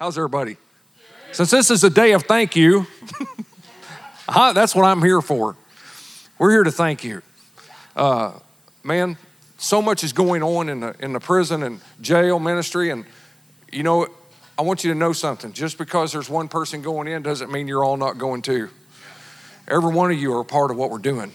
How's everybody? Since this is a day of thank you, that's what I'm here for. We're here to thank you. Uh, man, so much is going on in the, in the prison and jail ministry. And, you know, I want you to know something. Just because there's one person going in doesn't mean you're all not going too. Every one of you are a part of what we're doing.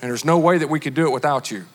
And there's no way that we could do it without you.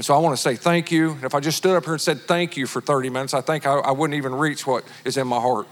And so I want to say thank you. If I just stood up here and said thank you for 30 minutes, I think I, I wouldn't even reach what is in my heart.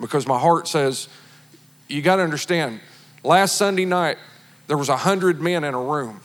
Because my heart says, you got to understand, last Sunday night, there was 100 men in a room.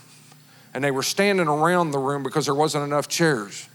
And they were standing around the room because there wasn't enough chairs.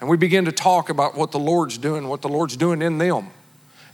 And we began to talk about what the Lord's doing, what the Lord's doing in them.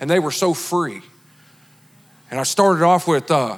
And they were so free. And I started off with, uh,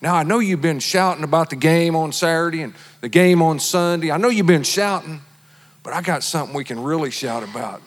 now, I know you've been shouting about the game on Saturday and the game on Sunday. I know you've been shouting, but I got something we can really shout about.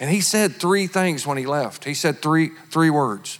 And he said three things when he left. He said three, three words.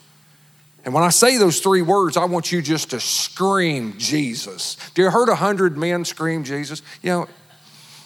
And when I say those three words, I want you just to scream Jesus. Do you heard a hundred men scream Jesus? You know,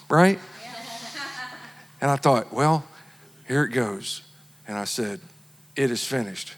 right? And I thought, well, here it goes. And I said, it is finished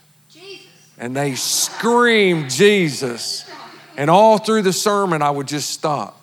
and they screamed Jesus. And all through the sermon, I would just stop.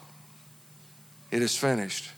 It is finished.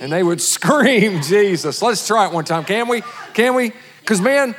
And they would scream Jesus. Let's try it one time. Can we? Can we? Because, man,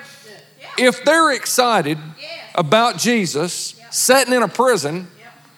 if they're excited about Jesus sitting in a prison,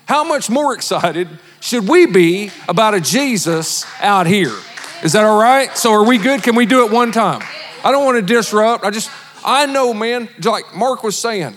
how much more excited should we be about a Jesus out here? Is that all right? So, are we good? Can we do it one time? I don't want to disrupt. I just, I know, man, like Mark was saying,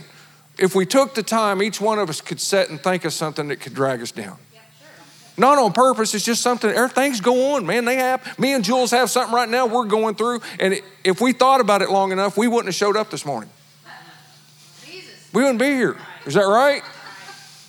if we took the time, each one of us could sit and think of something that could drag us down. Not on purpose, it's just something, er, things go on, man. They have, me and Jules have something right now we're going through. And if we thought about it long enough, we wouldn't have showed up this morning. We wouldn't be here. Is that right?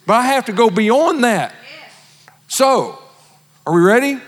But I have to go beyond that. So, are we ready?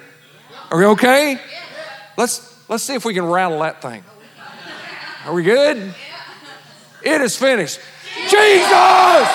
Are we okay? Let's let's see if we can rattle that thing. Are we good? It is finished. Jesus!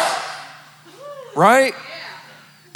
Right?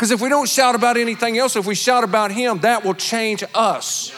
Because if we don't shout about anything else, if we shout about Him, that will change us.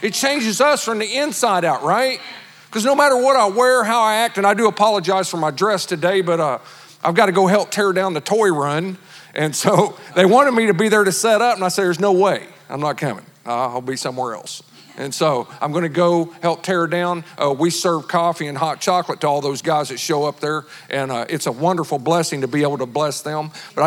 It changes us from the inside out, right? Because no matter what I wear, how I act, and I do apologize for my dress today, but uh, I've got to go help tear down the toy run. And so they wanted me to be there to set up, and I said, There's no way. I'm not coming. I'll be somewhere else. And so I'm going to go help tear down. Uh, we serve coffee and hot chocolate to all those guys that show up there. And uh, it's a wonderful blessing to be able to bless them. But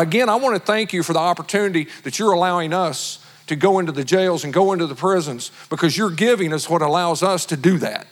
again, I want to thank you for the opportunity that you're allowing us to go into the jails and go into the prisons because your giving is what allows us to do that.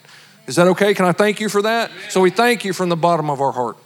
Is that okay? Can I thank you for that? So we thank you from the bottom of our heart.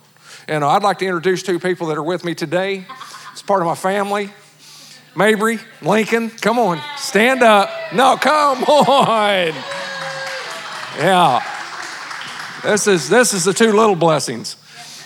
And uh, I'd like to introduce two people that are with me today. It's part of my family. Mabry, Lincoln, come on, stand up. No, come on. Yeah. This is this is the two little blessings.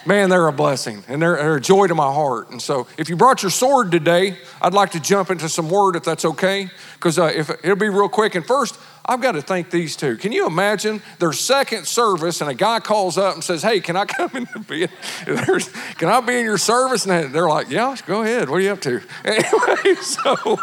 Man, they're a blessing and they're, they're a joy to my heart. And so, if you brought your sword today, I'd like to jump into some word if that's okay, because uh, if it'll be real quick. And first, I've got to thank these two. Can you imagine their second service and a guy calls up and says, Hey, can I come in and be, can I be in your service? And they're like, Yeah, go ahead. What are you up to? Anyway, so,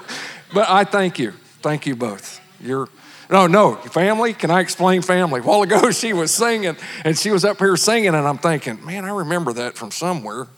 but I thank you. Thank you both. You're, no, no, family. Can I explain family? A while ago, she was singing and she was up here singing, and I'm thinking, Man, I remember that from somewhere.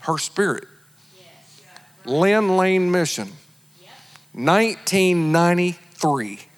Her spirit. Lynn Lane Mission, 1993.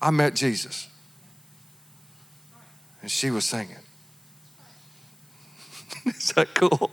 I met Jesus. And she was singing. Is that cool?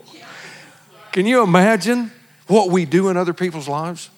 Can you imagine what we do in other people's lives?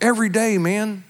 Every day, man,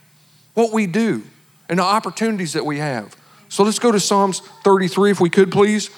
what we do and the opportunities that we have. So let's go to Psalms 33, if we could, please.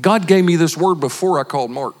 God gave me this word before I called Mark.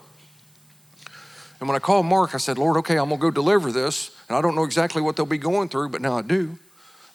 And when I called Mark, I said, Lord, okay, I'm going to go deliver this. And I don't know exactly what they'll be going through, but now I do.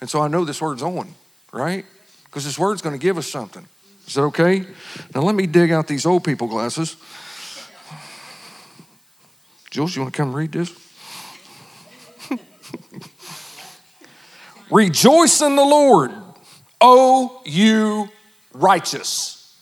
And so I know this word's on, right? Because this word's going to give us something. Is that okay? Now let me dig out these old people glasses. Jules, you want to come read this? Rejoice in the Lord, O you righteous.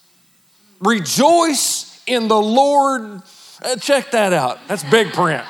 Rejoice in the Lord. Uh, check that out. That's big print.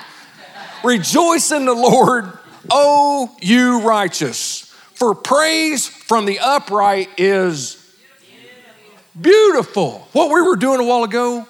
Rejoice in the Lord, O you righteous. For praise from the upright is beautiful. What we were doing a while ago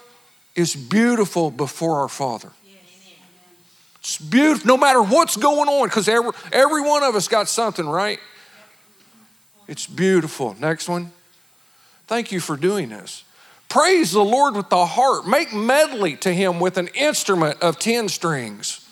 is beautiful before our Father. It's beautiful, no matter what's going on, because every, every one of us got something, right? It's beautiful. Next one. Thank you for doing this. Praise the Lord with the heart. Make medley to him with an instrument of 10 strings.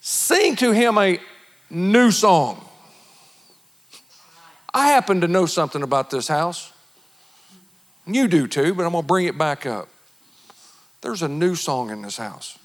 Sing to him a new song. I happen to know something about this house. You do too, but I'm going to bring it back up. There's a new song in this house.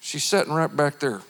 She's sitting right back there.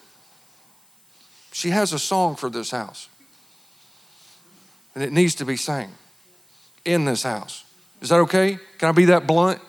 She has a song for this house. And it needs to be sang in this house. Is that okay? Can I be that blunt?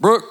Brooke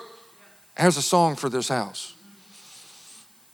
has a song for this house.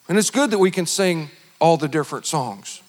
And it's good that we can sing all the different songs.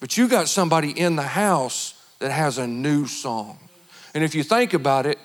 But you got somebody in the house that has a new song. And if you think about it,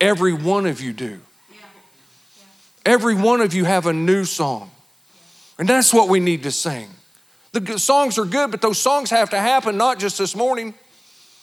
every one of you do. Every one of you have a new song. And that's what we need to sing. The songs are good, but those songs have to happen not just this morning,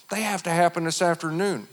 they have to happen this afternoon.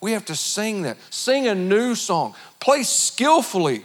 We have to sing that. Sing a new song. Play skillfully,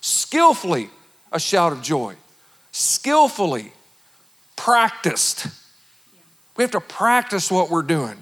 skillfully a shout of joy. Skillfully practiced. We have to practice what we're doing.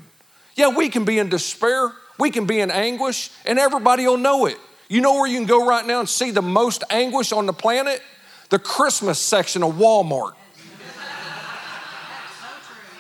Yeah, we can be in despair, we can be in anguish, and everybody will know it. You know where you can go right now and see the most anguish on the planet? The Christmas section of Walmart.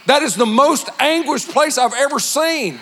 That is the most anguished place I've ever seen.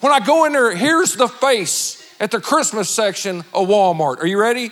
When I go in there, here's the face at the Christmas section of Walmart. Are you ready?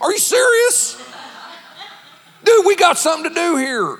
Are you serious? Dude, we got something to do here.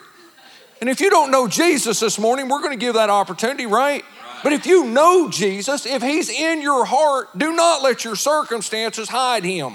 And if you don't know Jesus this morning, we're going to give that opportunity, right? But if you know Jesus, if He's in your heart, do not let your circumstances hide Him.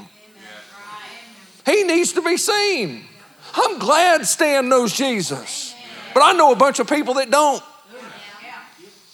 He needs to be seen. I'm glad Stan knows Jesus, but I know a bunch of people that don't.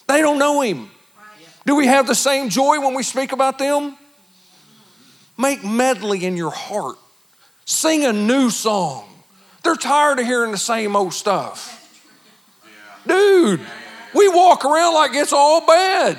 They don't know Him. Do we have the same joy when we speak about them? Make medley in your heart. Sing a new song. They're tired of hearing the same old stuff. Dude, we walk around like it's all bad.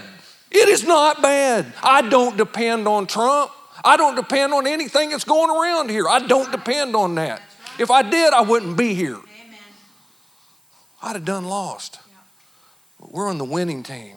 It is not bad. I don't depend on Trump. I don't depend on anything that's going around here. I don't depend on that. If I did, I wouldn't be here. I'd have done lost. We're on the winning team.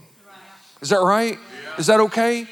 Is that right? Is that okay?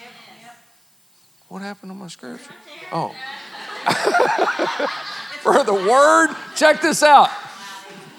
What happened to my scripture? Oh. For the word, check this out.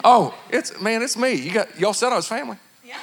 Oh, it's man, it's me. You got y'all said I was family. Yeah.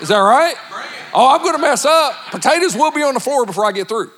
Is that right? Oh, I'm going to mess up. Potatoes will be on the floor before I get through.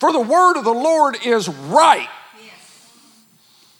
For the word of the Lord is right.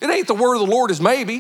It ain't the word of the Lord is maybe.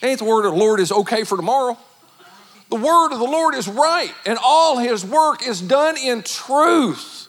It ain't the word of the Lord is okay for tomorrow. The word of the Lord is right, and all his work is done in truth.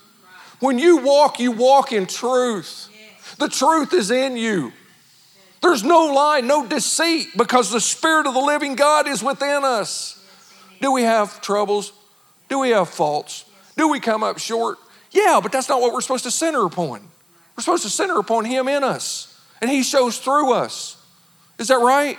When you walk, you walk in truth. The truth is in you. There's no lie, no deceit, because the Spirit of the living God is within us. Do we have troubles? Do we have faults? Do we come up short? Yeah, but that's not what we're supposed to center upon. We're supposed to center upon Him in us, and He shows through us. Is that right?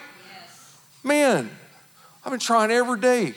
Man, I've been trying every day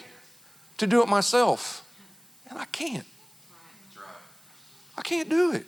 to do it myself, and I can't. I can't do it.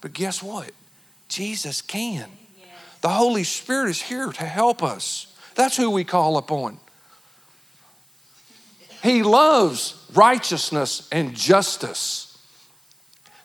But guess what? Jesus can. The Holy Spirit is here to help us. That's who we call upon. He loves righteousness and justice.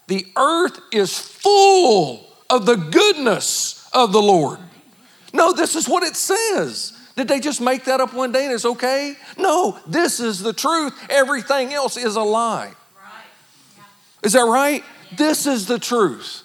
The earth is full of the goodness of the Lord. No, this is what it says. Did they just make that up one day and it's okay? No, this is the truth. Everything else is a lie. Is that right? This is the truth.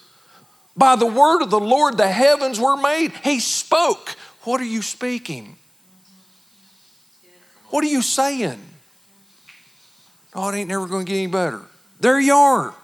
By the word of the Lord, the heavens were made. He spoke. What are you speaking? What are you saying? Oh, it ain't never going to get any better. There you are.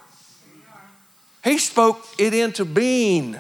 He spoke it into being.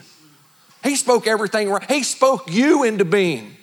He spoke everything right. He spoke you into being.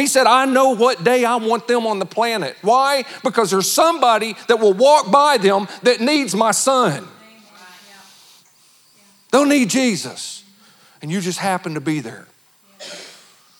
He said, I know what day I want them on the planet. Why? Because there's somebody that will walk by them that needs my son. They'll need Jesus. And you just happen to be there.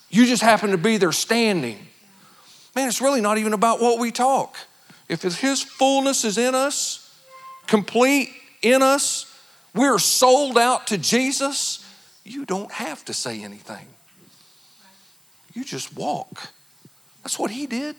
You just happen to be there standing. Man, it's really not even about what we talk. If His fullness is in us, complete in us, we're sold out to Jesus, you don't have to say anything. You just walk. That's what He did.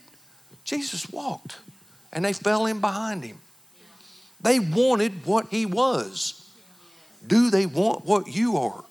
Jesus walked, and they fell in behind Him. They wanted what He was. Do they want what you are?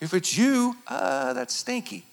If it's you, uh, that's stinky.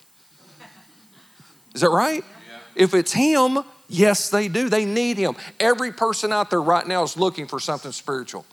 Is that right? Yeah. If it's him, yes, they do. They need him. Every person out there right now is looking for something spiritual.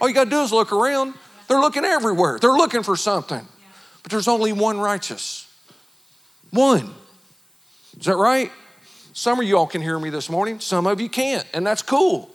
All you got to do is look around. They're looking everywhere, they're looking for something. But there's only one righteous. One. Is that right? Some of you all can hear me this morning, some of you can't, and that's cool.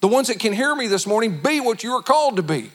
The ones that can hear me this morning, be what you are called to be.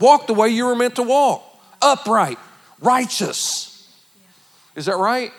Walk the way you were meant to walk upright, righteous. Is that right?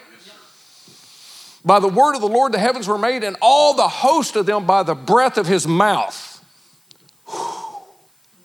By the word of the Lord, the heavens were made, and all the host of them by the breath of his mouth.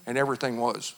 And everything was.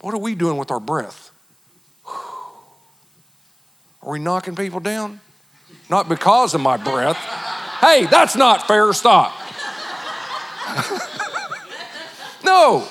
What are we doing with our breath? Are we knocking people down? Not because of my breath. Hey, that's not fair. Stop. no.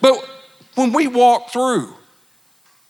But when we walk through,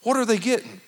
what are they getting?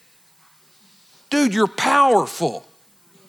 Dude, you're powerful.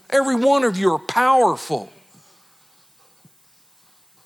Every one of you are powerful.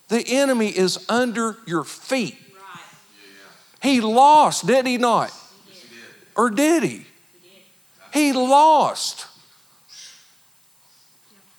The enemy is under your feet. He lost, did he not? Or did he? He lost.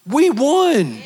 We won.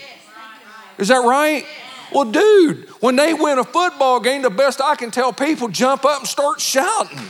Is that right? Well, dude, when they win a football game, the best I can tell people jump up and start shouting.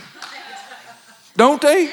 Don't they? Yeah.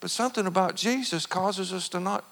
But something about Jesus causes us to not.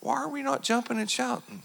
Why are we not jumping and shouting?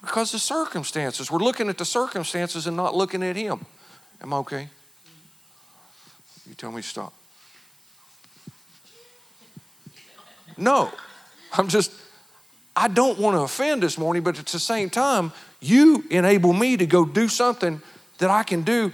Because the circumstances. We're looking at the circumstances and not looking at Him. Am I okay? You tell me to stop. No, I'm just, I don't want to offend this morning, but at the same time, you enable me to go do something that I can do.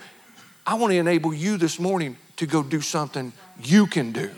I want to enable you this morning to go do something you can do.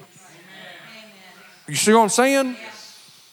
You see what I'm saying?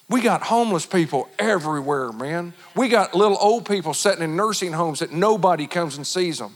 We got homeless people everywhere, man. We got little old people sitting in nursing homes that nobody comes and sees them.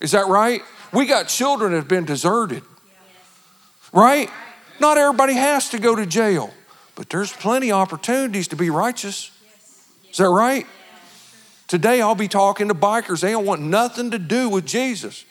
Is that right? We got children that have been deserted. Right? Not everybody has to go to jail. But there's plenty of opportunities to be righteous. Is that right? Today I'll be talking to bikers. They don't want nothing to do with Jesus,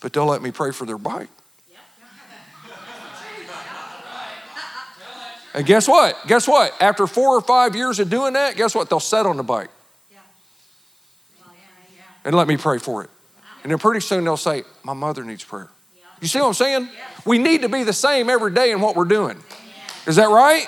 but they'll let me pray for their bike. And guess what? Guess what? After four or five years of doing that, guess what? They'll set on the bike. And let me pray for it. And then pretty soon they'll say, My mother needs prayer. You see what I'm saying? We need to be the same every day in what we're doing. Is that right?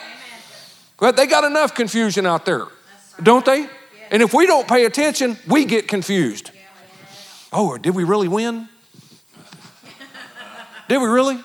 But they got enough confusion out there, don't they? And if we don't pay attention, we get confused. Oh, did we really win? Did we really?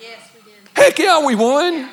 Yes, we did. Heck yeah, we won.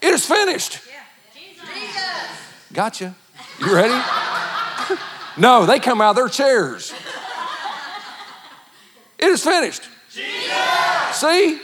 It is finished. Gotcha. You ready? no, they come out of their chairs. It is finished. Jesus. See?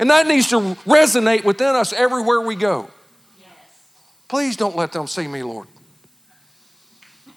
And that needs to resonate within us everywhere we go. Please don't let them see me, Lord.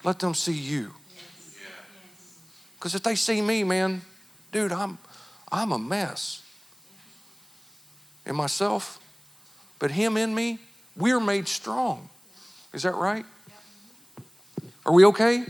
Let them see you. Because if they see me, man, dude, I'm, I'm a mess. In myself, but Him in me, we're made strong. Is that right? Are we okay?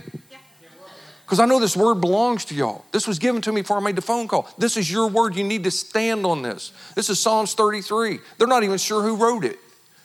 Because I know this word belongs to y'all. This was given to me before I made the phone call. This is your word. You need to stand on this. This is Psalms 33. They're not even sure who wrote it.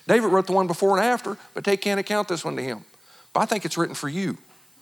David wrote the one before and after, but they can't account this one to him. But I think it's written for you.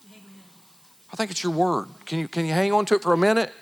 Amen. I think it's your word. Can you, can you hang on to it for a minute?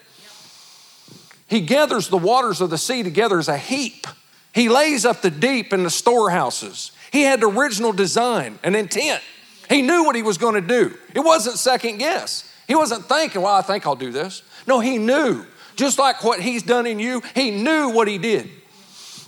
He gathers the waters of the sea together as a heap. He lays up the deep in the storehouses. He had the original design and intent. He knew what he was going to do. It wasn't second guess. He wasn't thinking, well, I think I'll do this. No, he knew. Just like what he's done in you, he knew what he did.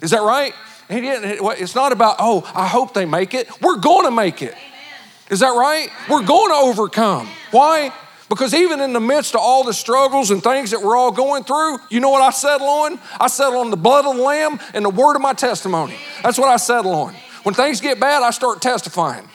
Is that right? He didn't, it's not about, oh, I hope they make it. We're going to make it. Amen. Is that right? We're going to overcome. Why? Because even in the midst of all the struggles and things that we're all going through, you know what I settle on? I settle on the blood of the Lamb and the word of my testimony. That's what I settle on. When things get bad, I start testifying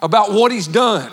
about what He's done.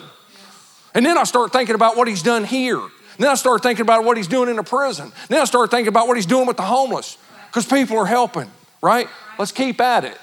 And then I start thinking about what He's done here. then I start thinking about what He's doing in the prison. then I start thinking about what He's doing with the homeless because people are helping, right? Let's keep at it.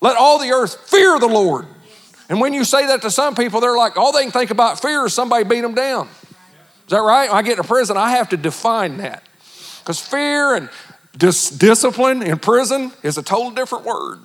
Let all the earth fear the Lord. And when you say that to some people, they're like, all they can think about fear is somebody beat them down. Is that right? When I get to prison, I have to define that. Because fear and dis- discipline in prison is a total different word.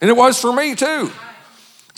And it was for me too.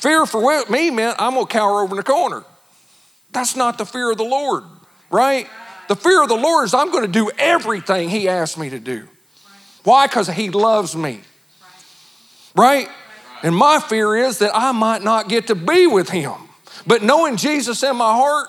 Fear for me meant I'm going to cower over in the corner. That's not the fear of the Lord, right? The fear of the Lord is I'm going to do everything He asked me to do. Why? Because He loves me, right? And my fear is that I might not get to be with him. But knowing Jesus in my heart,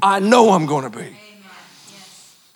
I know I'm going to be.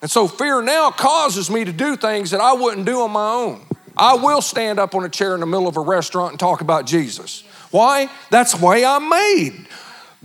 And so fear now causes me to do things that I wouldn't do on my own. I will stand up on a chair in the middle of a restaurant and talk about Jesus. Why? That's the way I'm made.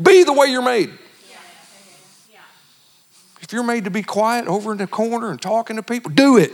Be the way you're made. If you're made to be quiet over in the corner and talking to people, do it.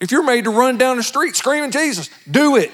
If you're made to run down the street screaming Jesus, do it.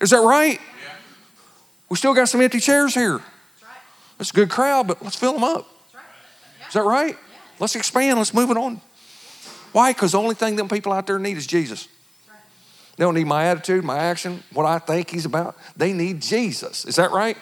Is that right? We still got some empty chairs here. It's a good crowd, but let's fill them up. Is that right? Let's expand. Let's move it on. Why? Because the only thing them people out there need is Jesus. They don't need my attitude, my action, what I think he's about. They need Jesus. Is that right?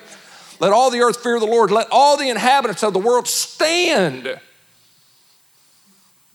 Let all the earth fear the Lord. Let all the inhabitants of the world stand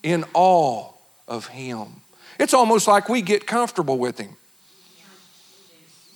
in awe of him. It's almost like we get comfortable with him.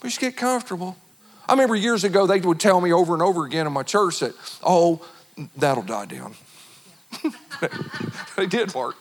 We just get comfortable. I remember years ago, they would tell me over and over again in my church that, oh, that'll die down. they did, Mark.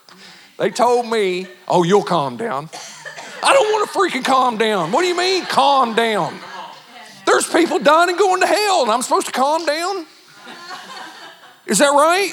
They told me, oh, you'll calm down. I don't want to freaking calm down. What do you mean, calm down? There's people dying and going to hell, and I'm supposed to calm down? Is that right?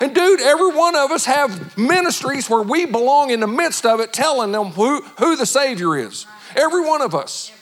And dude, every one of us have ministries where we belong in the midst of it, telling them who, who the Savior is. Every one of us.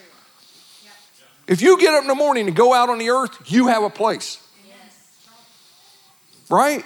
If you get up in the morning and go out on the earth, you have a place. Right?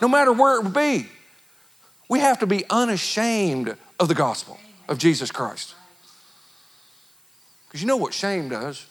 No matter where it would be. We have to be unashamed of the gospel of Jesus Christ. Because you know what shame does?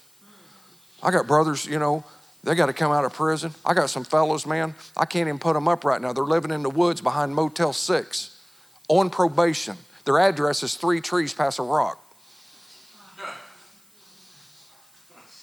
I got brothers, you know, they got to come out of prison. I got some fellows, man, I can't even put them up right now. They're living in the woods behind Motel 6 on probation. Their address is three trees past a rock.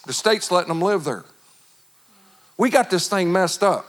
The state's letting them live there. We got this thing messed up.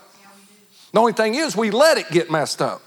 The only thing is, we let it get messed up.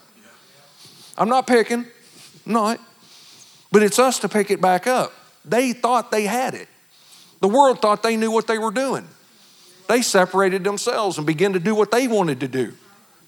I'm not picking, not, but it's us to pick it back up. They thought they had it. The world thought they knew what they were doing. They separated themselves and began to do what they wanted to do.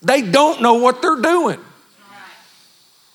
They don't know what they're doing.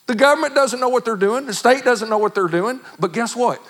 The government doesn't know what they're doing, the state doesn't know what they're doing, but guess what?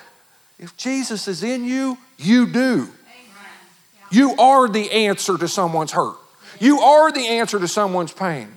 If Jesus is in you, you do. You are the answer to someone's hurt. You are the answer to someone's pain.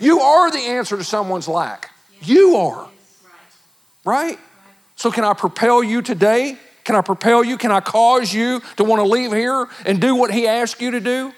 You are the answer to someone's lack. You are. Right? So, can I propel you today? Can I propel you? Can I cause you to want to leave here and do what He asked you to do?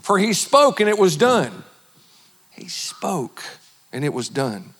For He spoke and it was done. He spoke and it was done.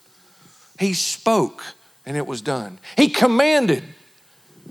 He spoke and it was done. He commanded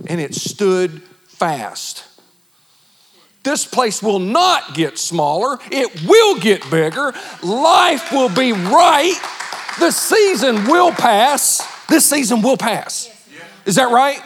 and it stood fast. This place will not get smaller, it will get bigger. Life will be right. The season will pass. This season will pass. Is that right?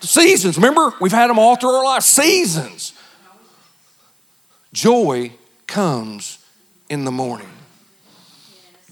Seasons. Remember, we've had them all through our life. Seasons. Joy comes in the morning.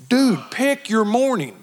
Dude, pick your morning.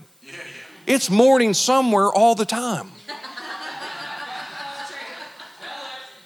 It's morning somewhere all the time.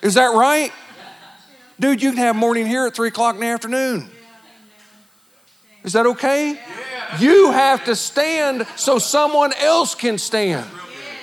Is that right? Dude, you can have morning here at three o'clock in the afternoon. Is that okay? You have to stand so someone else can stand.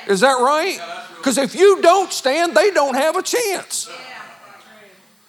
Is that right? Because if you don't stand, they don't have a chance.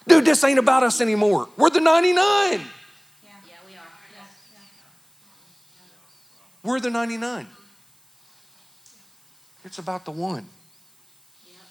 Dude, this ain't about us anymore. We're the 99. We're the 99. It's about the one.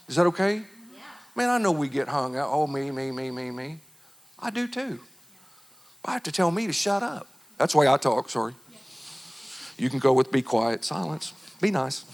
Is that okay? Man, I know we get hung out. Oh, me, me, me, me, me. I do too. I have to tell me to shut up. That's the way I talk, sorry. You can go with be quiet, silence, be nice.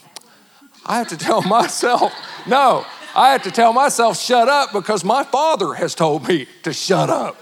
I have to tell myself, no, I have to tell myself, shut up, because my father has told me to shut up.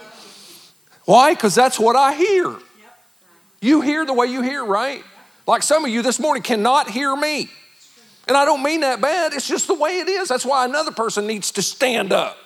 Why? Because that's what I hear. You hear the way you hear, right? Like some of you this morning cannot hear me. And I don't mean that bad, it's just the way it is. That's why another person needs to stand up.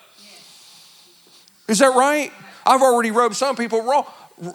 Is that right? I've already rubbed some people wrong,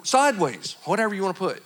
sideways, whatever you want to put.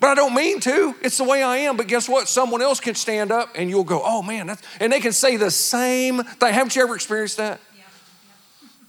But I don't mean to. It's the way I am. But guess what? Someone else can stand up and you'll go, oh man, that's, and they can say the same thing. Haven't you ever experienced that?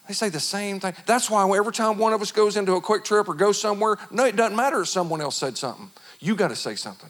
They say the same thing. That's why every time one of us goes into a QuikTrip or goes somewhere, no, it doesn't matter if someone else said something. You got to say something.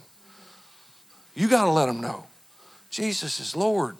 You got to let them know. Jesus is Lord.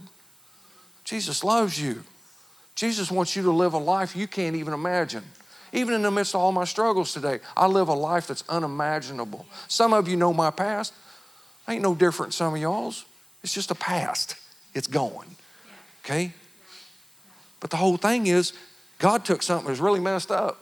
Jesus loves you. Jesus wants you to live a life you can't even imagine. Even in the midst of all my struggles today, I live a life that's unimaginable. Some of you know my past. Ain't no different some of y'all's. It's just a past. It's gone. Okay? But the whole thing is, God took something that was really messed up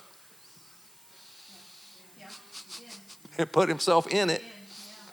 and put himself in it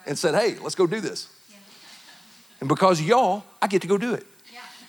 and said, hey, let's go do this. And because y'all, I get to go do it.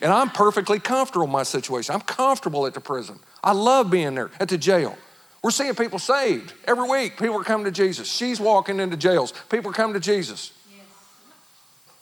And I'm perfectly comfortable in my situation. I'm comfortable at the prison. I love being there at the jail. We're seeing people saved every week. People are coming to Jesus. She's walking into jails. People are coming to Jesus.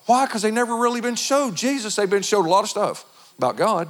Why? Because they never really been showed Jesus. They've been showed a lot of stuff about God.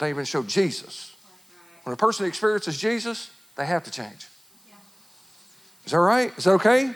They've been showed Jesus. When a person experiences Jesus, they have to change. Is that right? Is that okay?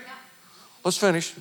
Let's finish.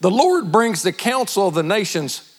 The Lord brings the counsel of the nations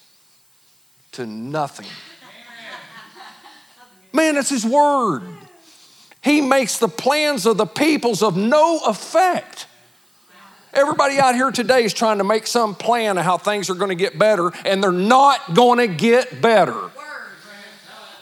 to nothing. Man, that's His word. He makes the plans of the peoples of no effect. Everybody out here today is trying to make some plan of how things are going to get better, and they're not going to get better.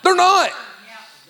They're not.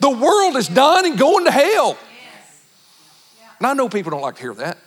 The world is dying and going to hell. And I know people don't like to hear that.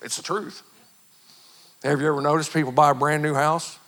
It's the truth. Have you ever noticed people buy a brand new house?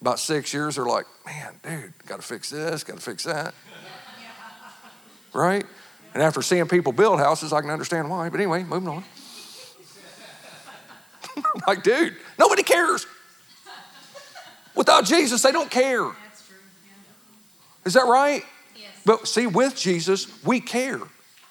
About six years, they're like, man, dude, got to fix this, got to fix that. Right? And after seeing people build houses, I can understand why. But anyway, moving on. like, dude, nobody cares. Without Jesus, they don't care. Is that right? Yes. But see, with Jesus, we care.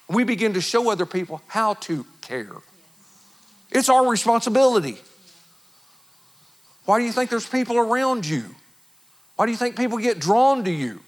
We begin to show other people how to care. Yes. It's our responsibility. Why do you think there's people around you? Why do you think people get drawn to you?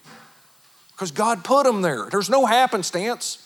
Because God put them there. There's no happenstance.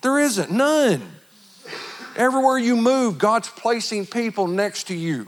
There isn't, none. Everywhere you move, God's placing people next to you.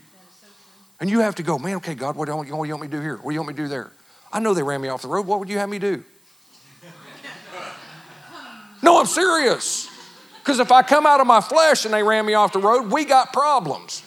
And you have to go, man, okay, God, what do, you, what do you want me to do here? What do you want me to do there? I know they ran me off the road. What would you have me do? no, I'm serious. Because if I come out of my flesh and they ran me off the road, we got problems.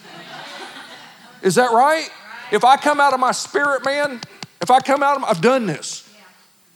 Is that right? If I come out of my spirit, man, if I come out of, my, I've done this.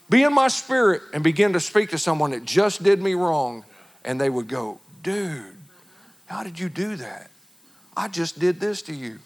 Be in my spirit and begin to speak to someone that just did me wrong, and they would go, dude, how did you do that? I just did this to you.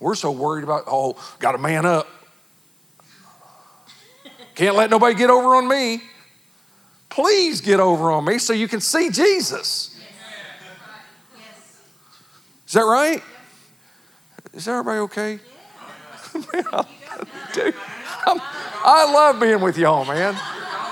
We're so worried about, oh, got to man up. Can't let nobody get over on me. Please get over on me so you can see Jesus. Is that right? Is everybody okay? Dude, i love being with y'all, man.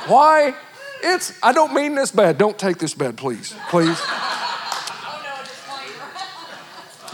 Why? It's, I don't mean this bad. Don't take this bad, please. Please.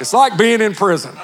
It's like being in prison.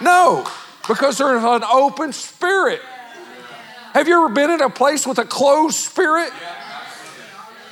No, because there's an open spirit. Have you ever been in a place with a closed spirit?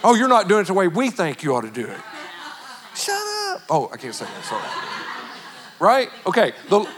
Oh, you're not doing it the way we think you ought to do it. Shut up. Oh, I can't say that. Sorry. Right? Okay. The,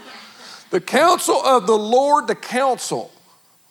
the counsel of the Lord, the counsel.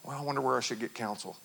Well, I wonder where I should get counsel.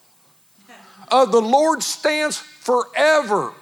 Of the Lord stands forever.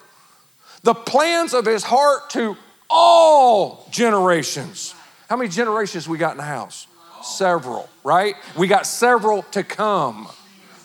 The plans of his heart to all generations. How many generations we got in the house? Several, right? We got several to come.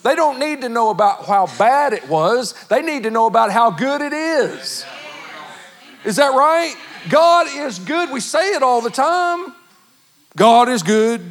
They don't need to know about how bad it was, they need to know about how good it is. Is that right? God is good. We say it all the time. God is good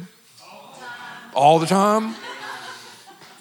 all the time.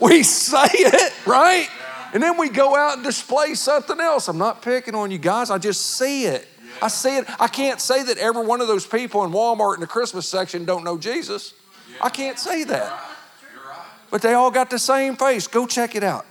We say it, right? And then we go out and display something else. I'm not picking on you guys, I just see it. I see it. I can't say that every one of those people in Walmart in the Christmas section don't know Jesus. I can't say that. But they all got the same face. Go check it out.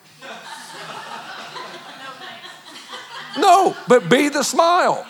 No, but be the smile.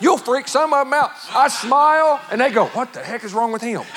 You'll freak some of them out. I smile and they go, What the heck is wrong with him?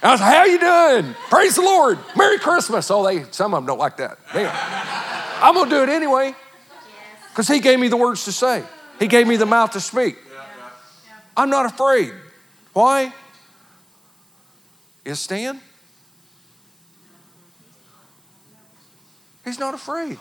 I was, like, how you doing? Praise the Lord. Merry Christmas. Oh, they some of them don't like that. Damn. I'm gonna do it anyway. Because he gave me the words to say. He gave me the mouth to speak. I'm not afraid. Why? Is Stan? He's not afraid.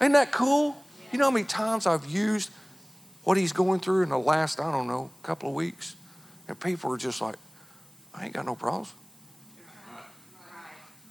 Ain't that cool? You know how many times I've used what he's going through in the last, I don't know, couple of weeks? And people are just like, I ain't got no problems.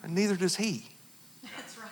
And neither does he. That's right.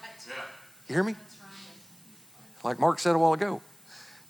You hear me? That's right. Like Mark said a while ago,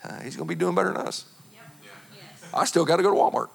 uh, he's going to be doing better than us. Yep. Yes. I still got to go to Walmart.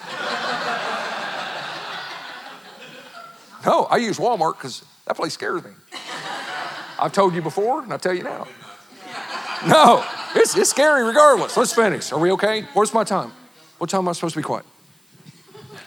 no, I use Walmart because that place scares me. I've told you before, and I tell you now. No, it's, it's scary regardless. Let's finish. Are we okay? Where's my time? What time am I supposed to be quiet?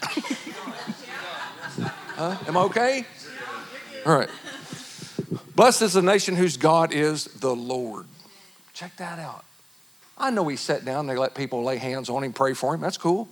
huh? Am I okay? All right. Blessed is the nation whose God is the Lord. Check that out. I know he sat down, they let people lay hands on him, pray for him. That's cool.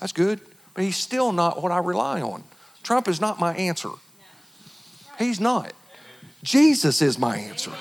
That's good. But he's still not what I rely on. Trump is not my answer. He's not. Jesus is my answer.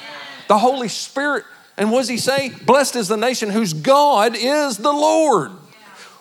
The Holy Spirit. And what does he say? Blessed is the nation whose God is the Lord.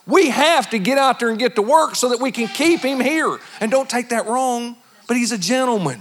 We have to get out there and get to work so that we can keep him here. And don't take that wrong, but he's a gentleman.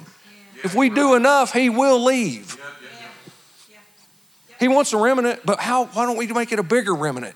If we do enough, he will leave. He wants a remnant, but how why don't we make it a bigger remnant?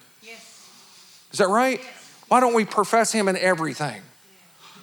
Is that right? Why don't we profess him in everything?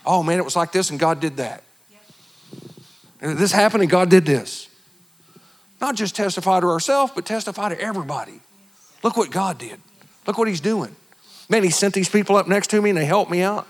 Oh man, it was like this and God did that. This happened and God did this. Not just testify to ourselves, but testify to everybody. Look what God did. Look what he's doing. Man, he sent these people up next to me and they helped me out.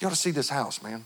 You ought to see this house, man.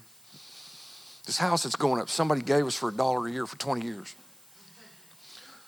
This house that's going up, somebody gave us for a dollar a year for 20 years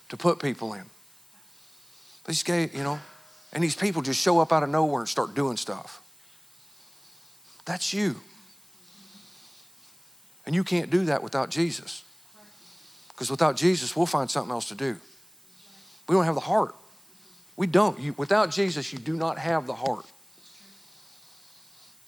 to put people in. They just gave, you know, and these people just show up out of nowhere and start doing stuff. That's you. And you can't do that without Jesus. Because without Jesus, we'll find something else to do. We don't have the heart. We don't. You, without Jesus, you do not have the heart.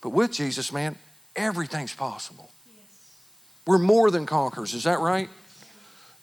But with Jesus, man, everything's possible. We're more than conquerors. Is that right?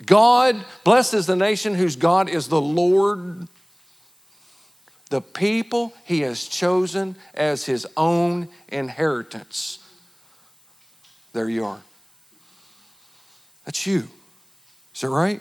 God, blessed is the nation whose God is the Lord, the people he has chosen as his own inheritance. There you are. That's you. Is that right?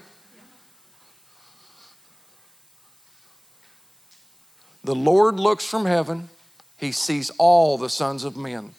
The Lord looks from heaven, he sees all the sons of men.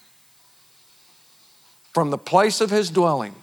From the place of his dwelling,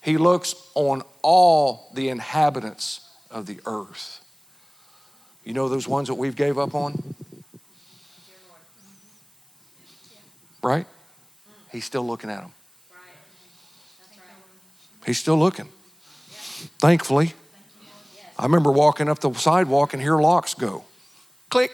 he looks on all the inhabitants of the earth. You know those ones that we've gave up on? Right? He's still looking at them. He's still looking. Thankfully, I remember walking up the sidewalk and hear locks go. Click.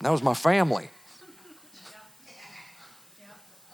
That was my family.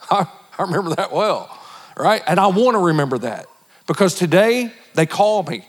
I, I remember that well, right? And I want to remember that because today they call me.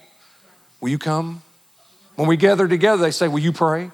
Will you come? When we gather together, they say, Will you pray?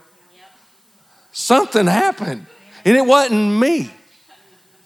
Something happened. And it wasn't me,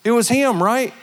it was Him, right?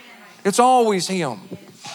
It's always Him.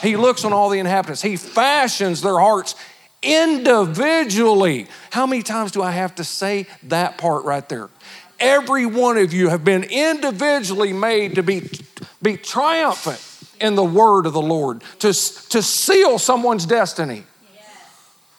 He looks on all the inhabitants, He fashions their hearts individually. How many times do I have to say that part right there? Every one of you have been individually made to be, be triumphant in the word of the Lord, to, to seal someone's destiny.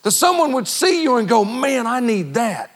That someone would see you and go, Man, I need that.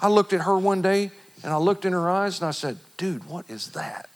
I looked at her one day and I looked in her eyes and I said, Dude, what is that?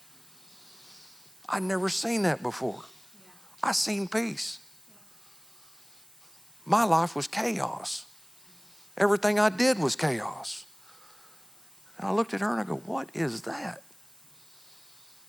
I'd never seen that before. I seen peace. My life was chaos. Everything I did was chaos. And I looked at her and I go, What is that?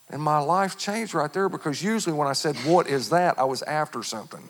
And my life changed right there because usually when I said, What is that? I was after something.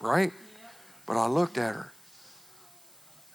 Right? But I looked at her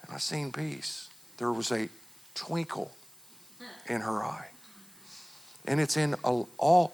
and I seen peace. There was a twinkle in her eye. And it's in all,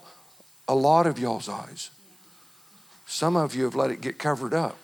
a lot of y'all's eyes. Some of you have let it get covered up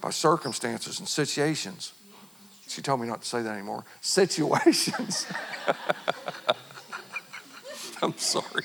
by circumstances and situations. She told me not to say that anymore. Situations. I'm sorry.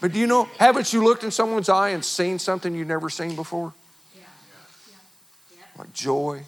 But do you know, haven't you looked in someone's eye and seen something you've never seen before? Like joy,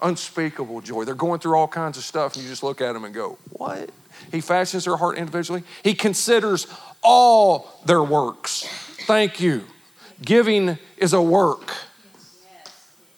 unspeakable joy. They're going through all kinds of stuff, and you just look at them and go, What? He fashions their heart individually. He considers all their works. Thank you. Giving is a work.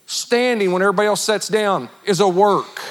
Standing when everybody else sits down is a work.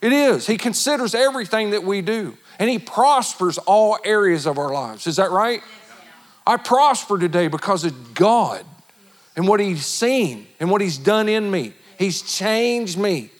It is. He considers everything that we do, and He prospers all areas of our lives. Is that right? I prosper today because of God and what He's seen and what He's done in me. He's changed me.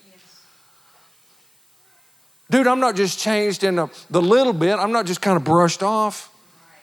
Dude, I'm not just changed in the, the little bit, I'm not just kind of brushed off.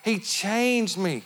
He changed me.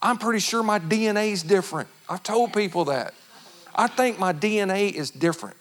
I'm pretty sure my DNA is different. I've told people that. I think my DNA is different.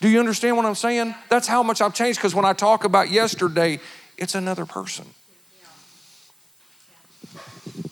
Do you understand what I'm saying? That's how much I've changed because when I talk about yesterday, it's another person.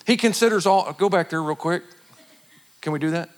He considers all, go back there real quick. Can we do that?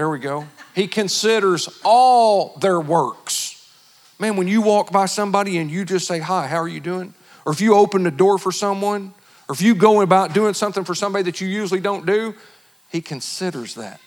There we go. He considers all their works. Man, when you walk by somebody and you just say, Hi, how are you doing? Or if you open the door for someone, or if you go about doing something for somebody that you usually don't do, he considers that.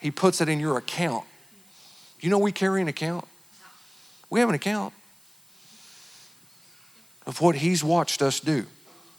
He puts it in your account. You know, we carry an account. We have an account of what he's watched us do,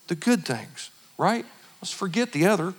the good things, right? Let's forget the other.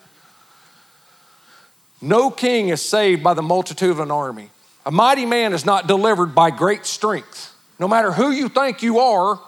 No king is saved by the multitude of an army. A mighty man is not delivered by great strength. No matter who you think you are,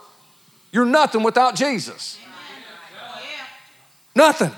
you're nothing without Jesus. Nothing.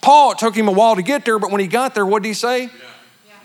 Paul, it took him a while to get there, but when he got there, what did he say?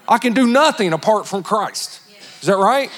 I can do nothing apart from Christ. Is that right?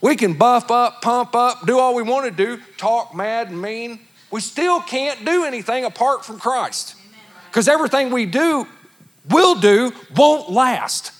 We can buff up, pump up, do all we want to do, talk mad and mean. We still can't do anything apart from Christ. Because everything we do, will do, won't last.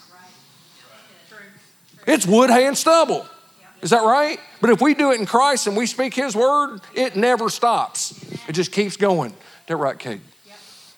It's wood, hay, and stubble. Is that right? But if we do it in Christ and we speak His word, it never stops. It just keeps going. Is that right, Kate?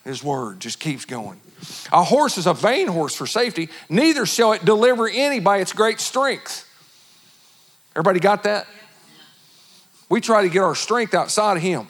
His word just keeps going. A horse is a vain horse for safety, neither shall it deliver any by its great strength. Everybody got that? We try to get our strength outside of Him,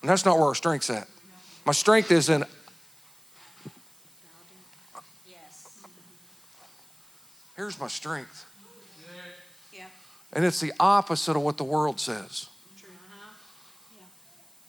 and that's not where our strength's at. My strength is in here's my strength. Yeah. And it's the opposite of what the world says. Uh-huh.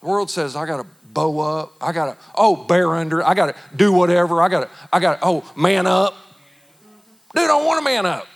The world says, I got to bow up. I got to, oh, bear under. I got to do whatever. I got to, I got to, oh, man up. Mm-hmm. Dude, I don't want a man up.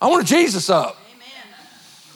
I want a Jesus up. Amen.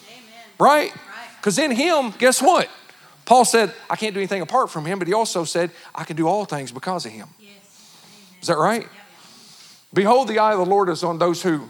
Amen. Right? Right. Because in him, guess what? Paul said, I can't do anything apart from him, but he also said, I can do all things because of him. Yes. Is that right? Behold, the eye of the Lord is on those who,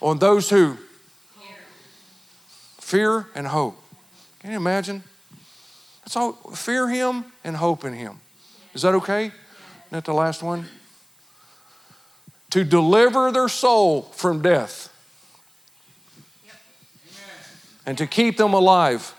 on those who Fear. fear and hope. Can you imagine? That's all fear him and hope in him. Is that okay? Isn't that the last one? To deliver their soul from death and to keep them alive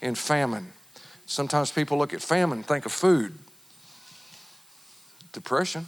in famine. Sometimes people look at famine think of food, depression.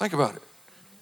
Think about it.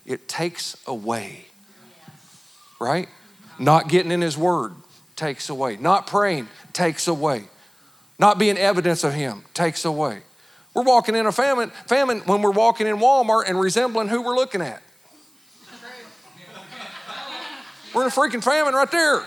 It takes away, right? Not getting in His Word takes away. Not praying takes away. Not being evidence of Him takes away. We're walking in a famine, famine when we're walking in Walmart and resembling who we're looking at. We're in a freaking famine right there.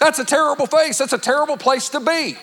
That's a terrible face. That's a terrible place to be.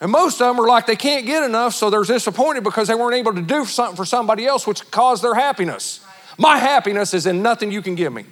And most of them are like they can't get enough, so they're disappointed because they weren't able to do something for somebody else, which caused their happiness. My happiness is in nothing you can give me.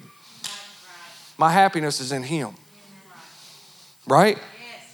My happiness is in Him. right?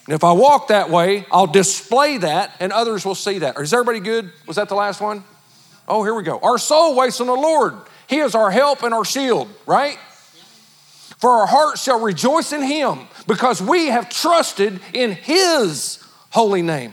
And if I walk that way, I'll display that and others will see that. Is everybody good? Was that the last one? Oh, here we go. Our soul waits on the Lord. He is our help and our shield, right? For our hearts shall rejoice in him because we have trusted in his holy name.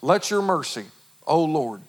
Let your mercy, O Lord,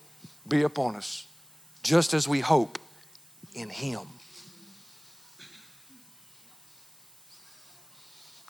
be upon us, just as we hope in him.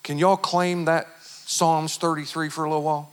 Can y'all claim that Psalms 33 for a little while?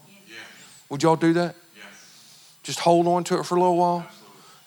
Would y'all do that? Just hold on to it for a little while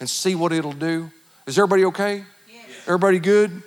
and see what it'll do. Is everybody okay? Everybody good?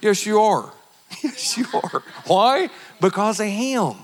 Yes, you are. Yes, you are. Why? Because of Him.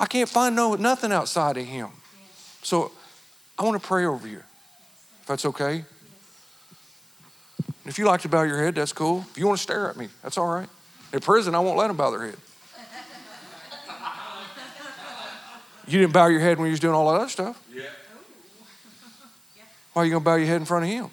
I can't find no nothing outside of Him. So I want to pray over you, if that's okay. If you like to bow your head, that's cool. If you want to stare at me, that's all right. In prison, I won't let them bow their head. You didn't bow your head when you was doing all that other stuff. Yeah. Why are you going to bow your head in front of him?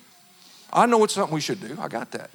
I know it's something we should do. I got that.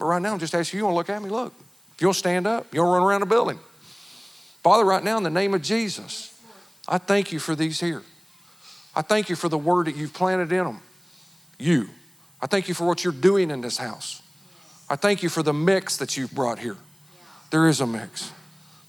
But right now, I'm just asking you, you want to look at me? Look. If you'll stand up, you'll run around the building. Father, right now, in the name of Jesus, I thank you for these here. I thank you for the word that you've planted in them. You. I thank you for what you're doing in this house. I thank you for the mix that you've brought here. There is a mix,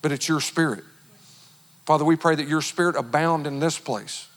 but it's your spirit. Father, we pray that your spirit abound in this place.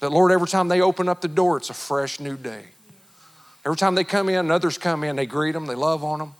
That, Lord, every time they open up the door, it's a fresh new day. Every time they come in and others come in, they greet them, they love on them.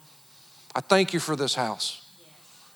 I thank you for this house.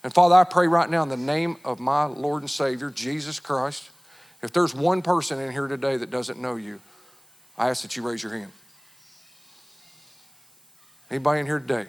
And Father, I pray right now in the name of my Lord and Savior, Jesus Christ, if there's one person in here today that doesn't know you, I ask that you raise your hand. Anybody in here today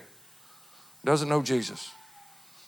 doesn't know Jesus,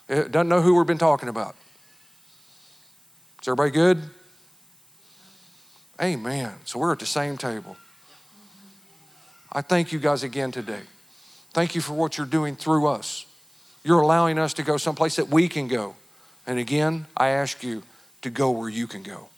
eh, doesn't know who we've been talking about? Is everybody good? Amen. So we're at the same table. I thank you guys again today. Thank you for what you're doing through us. You're allowing us to go someplace that we can go. And again, I ask you to go where you can go.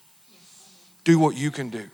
Do what you can do.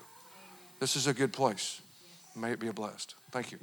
This is a good place. May it be a blessed. Thank you.